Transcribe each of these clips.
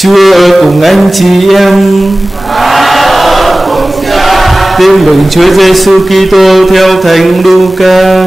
Chúa ở cùng anh chị em. Tin mừng Chúa Giêsu Kitô theo Thánh Luca.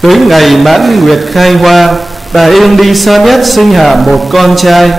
Tới ngày mãn nguyệt khai hoa, bà Yên đi sa biết sinh hạ một con trai.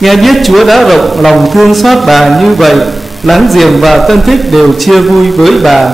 Nghe biết Chúa đã rộng lòng thương xót bà như vậy, láng giềng và tân thích đều chia vui với bà.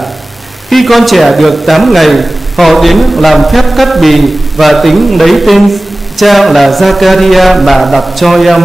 Khi con trẻ được 8 ngày, họ đến làm phép cắt bì và tính lấy tên cha là Zakaria mà đặt cho em.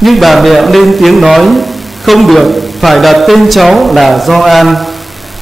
Nhưng bà mẹ lên tiếng nói, không được, phải đặt tên cháu là Gioan.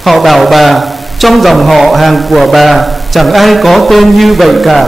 Họ bảo bà, trong dòng họ hàng của bà chẳng ai có tên như vậy cả.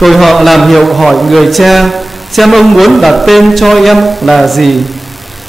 Rồi họ làm hiệu hỏi người cha, xem ông muốn đặt tên cho em là gì.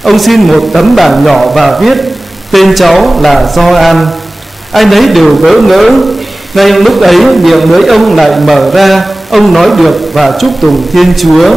Ông xin một tấm bảng nhỏ và viết tên cháu là Gioan. Ai nấy đều vỡ ngỡ. Ngay lúc ấy miệng lưỡi ông lại mở ra, ông nói được và chúc tùng Thiên Chúa.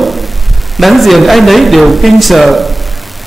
Đáng giềng ai nấy đều kinh sợ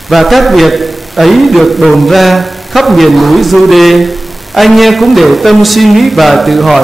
và các việc ấy được đồn ra khắp miền núi Jude. Ai nghe cũng đều tâm suy nghĩ và tự hỏi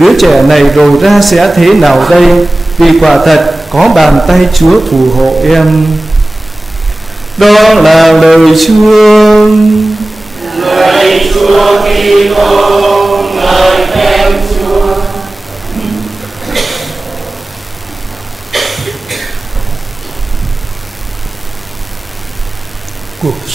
đứa trẻ này rồi ra sẽ thế nào đây? Vì quả thật có bàn tay Chúa phù hộ em. Đó là lời Chúa. Lời Chúa Kitô,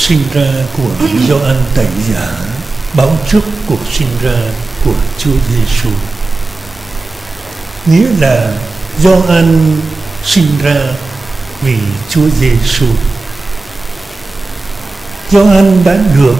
sinh ra của Gioan Tẩy Giả báo trước cuộc sinh ra của Chúa Giêsu. Nghĩa là Gioan sinh ra vì Chúa Giêsu. Gioan đã được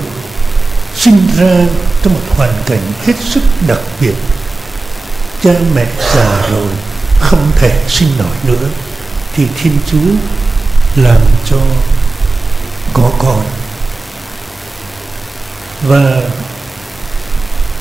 sinh ra trong một hoàn cảnh hết sức đặc biệt. Cha mẹ già rồi không thể sinh nổi nữa, thì Thiên Chúa làm cho có con. Và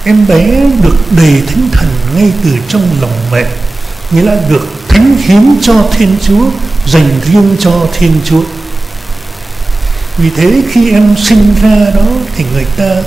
em bé được đầy thánh thần ngay từ trong lòng mẹ, nghĩa là được thánh hiến cho thiên chúa, dành riêng cho thiên chúa. Vì thế khi em sinh ra đó thì người ta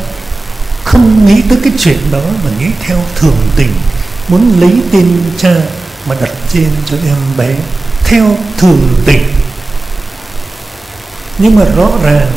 không nghĩ tới cái chuyện đó mà nghĩ theo thường tình, muốn lấy tên cha mà đặt tên cho em bé, theo thường tình nhưng mà rõ ràng,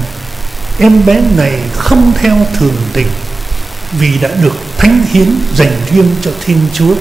em bé này không theo thường tình, vì đã được thánh hiến dành riêng cho thiên chúa.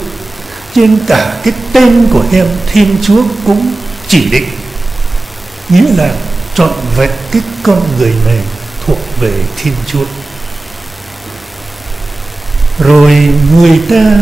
Trên cả cái tên của em, thiên chúa cũng chỉ định. Nghĩa là trọn vẹn cái con người này thuộc về thiên chúa. Rồi người ta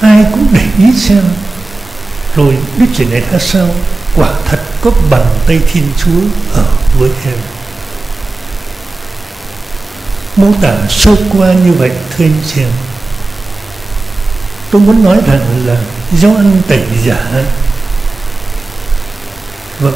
ai cũng để ý xem. Rồi đức trời này ra sao? Quả thật có bàn tay thiên chúa ở với em. Mô tả sơ qua như vậy, thưa anh chị em, tôi muốn nói rằng là do ăn tẩy giả. Và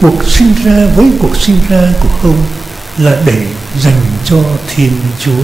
cuộc sinh ra, với cuộc sinh ra của ông là để dành cho thiên chúa.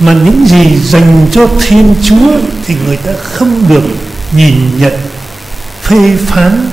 Mà những gì dành cho thiên chúa thì người ta không được nhìn nhận phê phán,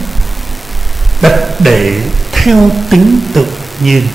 đặt để theo tính tự nhiên,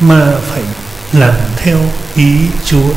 mà phải làm theo ý Chúa.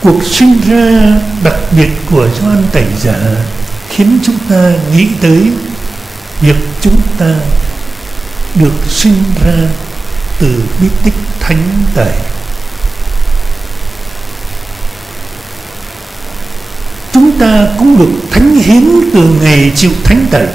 Cuộc sinh ra đặc biệt của Gioan Tẩy Giả khiến chúng ta nghĩ tới việc chúng ta được sinh ra từ bí tích thánh tẩy chúng ta cũng được thánh hiến từ ngày chịu thánh tẩy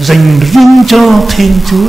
dành riêng cho Thiên Chúa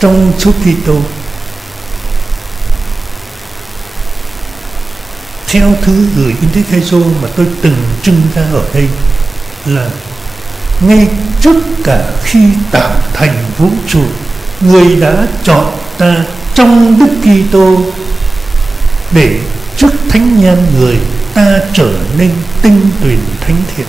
trong Chúa Kitô. Theo thứ gửi Indicatio mà tôi từng trưng ra ở đây là ngay trước cả khi tạo thành vũ trụ, người đã chọn ta trong Đức Kitô để trước thánh nhan người ta trở nên tinh tuyền thánh thiện.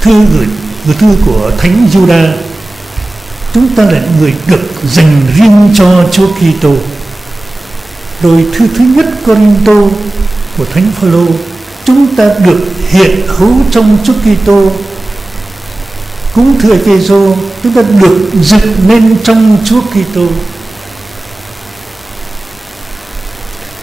Thư gửi gửi thư của thánh Juda chúng ta là người được dành riêng cho Chúa Kitô. Rồi thư thứ nhất Corinto của thánh Phaolô, chúng ta được hiện hữu trong Chúa Kitô. Cũng thưa Efeso chúng ta được dựng nên trong Chúa Kitô.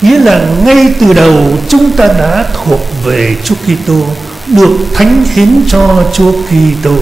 Nghĩa là ngay từ đầu chúng ta đã thuộc về Chúa Kitô, được thánh hiến cho Chúa Kitô.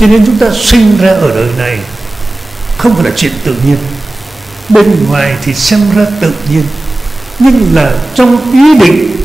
Cho nên chúng ta sinh ra ở đời này không phải là chuyện tự nhiên. Bên ngoài thì xem ra tự nhiên, nhưng là trong ý định,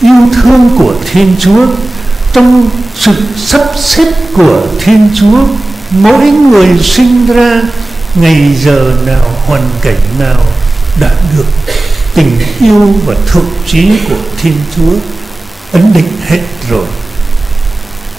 yêu thương của Thiên Chúa, trong sự sắp xếp của Thiên Chúa, mỗi người sinh ra ngày giờ nào, hoàn cảnh nào đã được tình yêu và thượng trí của Thiên Chúa ấn định hết rồi?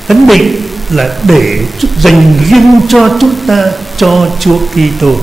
Ấn định là để dành riêng cho chúng ta, cho Chúa Kitô.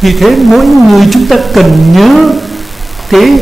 Vì thế mỗi người chúng ta cần nhớ cái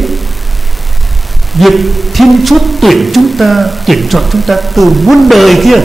việc Thiên Chúa tuyển chúng ta, tuyển chọn chúng ta từ muôn đời kia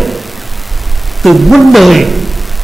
từ muôn đời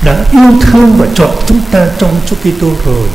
đã yêu thương và chọn chúng ta trong Chúa Kitô rồi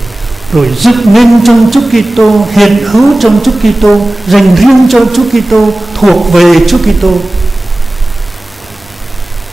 rồi dựng nên trong Chúa Kitô, hiện hữu trong Chúa Kitô, dành riêng cho Chúa Kitô, thuộc về Chúa Kitô.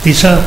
Thì sao?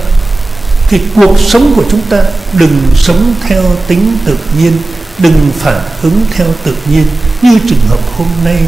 Thì cuộc sống của chúng ta đừng sống theo tính tự nhiên, đừng phản ứng theo tự nhiên. Như trường hợp hôm nay,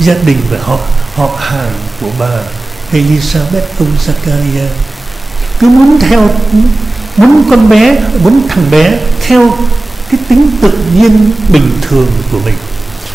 gia đình và họ họ hàng của bà Elizabeth ông Zakaria cứ muốn theo, muốn con bé, muốn thằng bé theo cái tính tự nhiên bình thường của mình,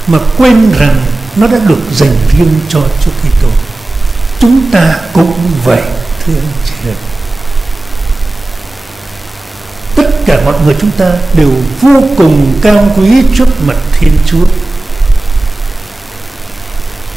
mà quên rằng nó đã được dành riêng cho Chúa Kitô. Chúng ta cũng vậy, thưa anh chị em. Tất cả mọi người chúng ta đều vô cùng cao quý trước mặt Thiên Chúa.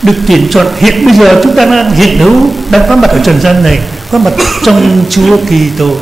Được tuyển chọn hiện bây giờ chúng ta đang hiện hữu, đang có mặt ở trần gian này có mặt trong Chúa Kitô.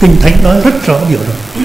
Kinh thánh nói rất rõ điều đó.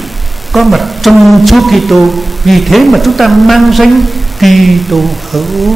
Có mặt trong Chúa Kitô, vì thế mà chúng ta mang danh Kitô hữu.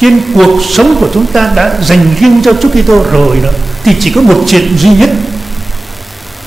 Trên cuộc sống của chúng ta đã dành riêng cho Chúa Kitô rồi đó, thì chỉ có một chuyện duy nhất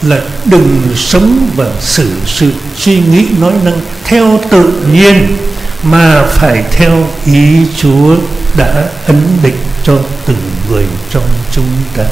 là đừng sống và xử sự suy nghĩ nói năng theo tự nhiên, mà phải theo ý Chúa đã ấn định cho từng người trong chúng ta.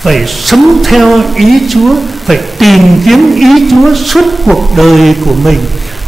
Phải sống theo ý Chúa, phải tìm kiếm ý Chúa suốt cuộc đời của mình,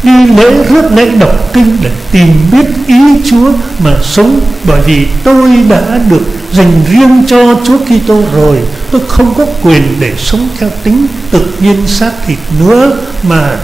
đi lễ rước lễ đọc kinh để tìm biết ý Chúa mà sống. Bởi vì tôi đã được dành riêng cho Chúa Kitô rồi, tôi không có quyền để sống theo tính tự nhiên xác thịt nữa, mà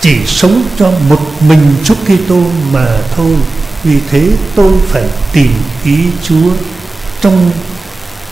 chỉ sống cho một mình Chúa Kitô mà thôi vì thế tôi phải tìm ý Chúa trong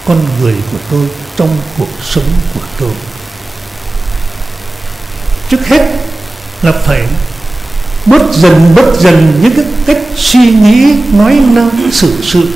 con người của tôi, trong cuộc sống của tôi. Trước hết là phải bớt dần bớt dần những cái cách suy nghĩ, nói năng, xử sự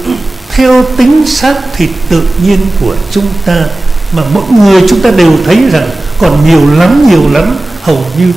theo tính xác thịt tự nhiên của chúng ta mà mỗi người chúng ta đều thấy rằng còn nhiều lắm nhiều lắm, hầu như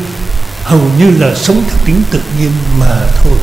hầu như là sống theo tính tự nhiên mà thôi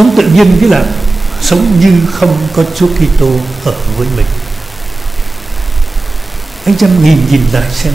sống tự nhiên nghĩa là sống như không có Chúa Kitô ở với mình. Anh chăm nhìn nhìn lại xem.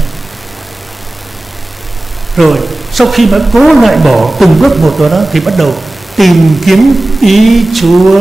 Rồi, sau khi mà cố loại bỏ từng bước một đó, thì bắt đầu tìm kiếm ý Chúa,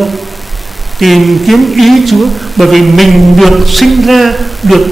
tìm kiếm ý Chúa. Bởi vì mình được sinh ra, được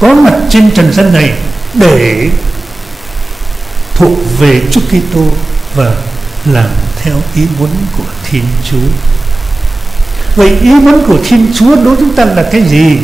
có mặt trên trần gian này để thuộc về Chúa Kitô và làm theo ý muốn của Thiên Chúa. Vậy ý muốn của Thiên Chúa đối với chúng ta là cái gì?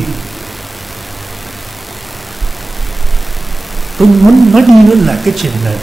Tôi muốn nói đi nữa là cái chuyện này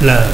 là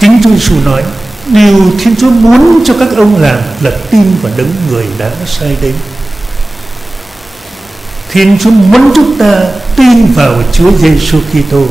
chính Chúa Giêsu nói, điều Thiên Chúa muốn cho các ông làm là tin vào đấng người đã sai đến. Thiên Chúa muốn chúng ta tin vào Chúa Giêsu Kitô,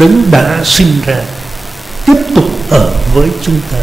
đấng đã sinh ra tiếp tục ở với chúng ta.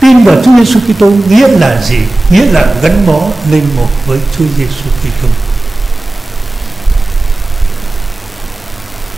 Tin vào Chúa Giêsu Kitô nghĩa là gì? Nghĩa là gắn bó lên một với Chúa Giêsu Kitô.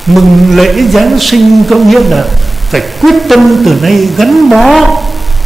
Mừng lễ Giáng sinh có nghĩa là phải quyết tâm từ nay gắn bó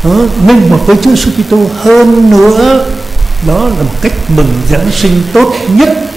ờ, lên một với Chúa Giêsu Kitô hơn nữa. Đó là một cách mừng Giáng sinh tốt nhất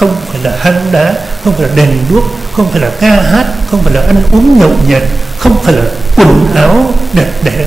không phải là hăng đá, không phải là đèn đuốc, không phải là ca hát, không phải là ăn uống nhậu nhẹt, không phải là quần áo đẹp đẽ,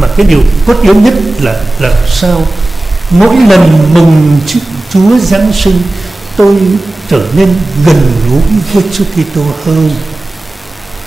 mà cái điều cốt yếu nhất là làm sao? Mỗi lần mừng Chúa Giáng sinh, tôi trở nên gần gũi với Chúa Kitô hơn,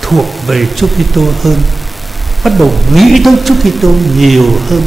thuộc về Chúa Kitô hơn, bắt đầu nghĩ tới Chúa Kitô nhiều hơn,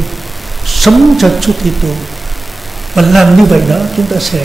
sống cho Chúa Kitô. Và làm như vậy đó, chúng ta sẽ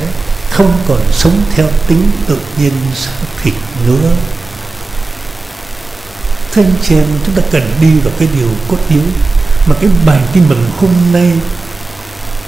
không còn sống theo tính tự nhiên xác thịt nữa. Thưa anh chị em, chúng ta cần đi vào cái điều cốt yếu mà cái bài tin mừng hôm nay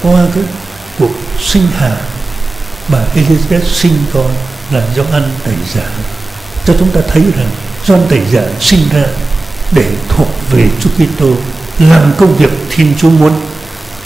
qua cái cuộc sinh hạ bà Elizabeth sinh con là do ăn tẩy giả. Cho chúng ta thấy rằng do tẩy giả sinh ra để thuộc về Chúa Kitô, làm công việc Thiên Chúa muốn,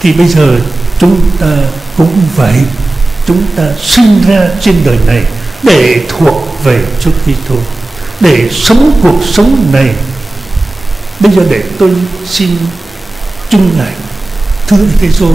thì bây giờ chúng ta cũng vậy chúng ta sinh ra trên đời này để thuộc về Chúa Kitô, để sống cuộc sống này. Bây giờ để tôi xin chung lại thưa Efeso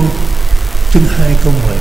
chương 2 câu 10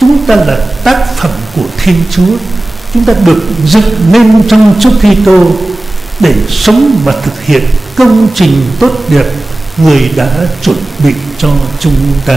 chúng ta là tác phẩm của Thiên Chúa, chúng ta được dựng nên trong Chúa Kitô để sống và thực hiện công trình tốt đẹp người đã chuẩn bị cho chúng ta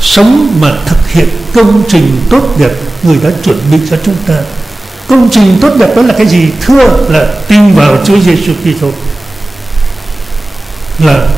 sống mà thực hiện công trình tốt đẹp người đã chuẩn bị cho chúng ta. Công trình tốt đẹp đó là cái gì? Thưa là tin vào Chúa Giêsu Kitô. Là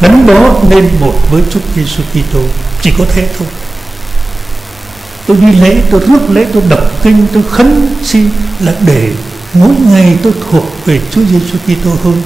gắn bó nên một với Chúa Giêsu Kitô. Chỉ có thế thôi. Tôi đi lễ, tôi rước lễ, tôi đọc kinh, tôi khấn xin là để mỗi ngày tôi thuộc về Chúa Giêsu Kitô hơn.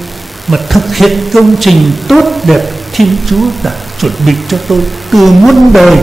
Mà thực hiện công trình tốt đẹp Thiên Chúa đã chuẩn bị cho tôi từ muôn đời,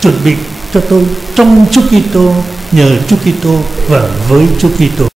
chuẩn bị cho tôi trong Chúa Kitô, nhờ Chúa Kitô và với Chúa Kitô.